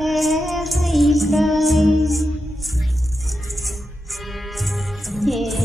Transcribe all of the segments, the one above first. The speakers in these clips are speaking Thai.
แปรถ้าแพ้ให้ใคร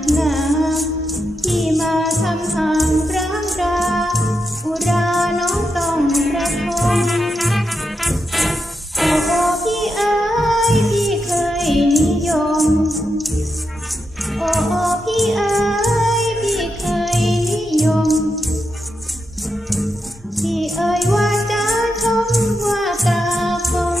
เอ่ยว่าจะชมว่ากล่าวคง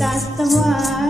สัตว์ว่า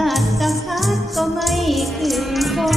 อาจตะพัดก็ไม่คืนคง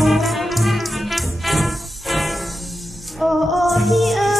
โอ้โอ้พี่เอ๋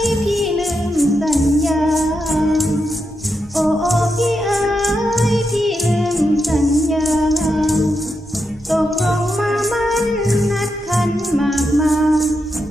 ยพี่ลืมสัญญา โอ้โอ้พี่เอ๋ยพี่ลืมสัญญา ตกลงมามันนัดขันมากมา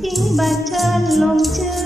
ทิ้งบัตรเชิญลงชื่อ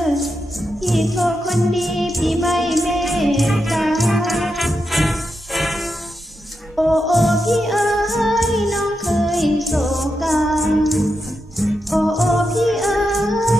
พี่โทษคนดีพี่ไม่เมตตา พี่เอ๋ยน้องเคยโศกกาโอ้โอ้พี่เอ๋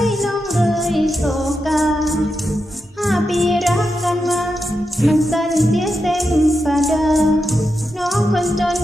ยน้องเลยโศกกาห้าปีรักกันมา มันสั้นเสียเต็มฝ่าดาน้องคนจน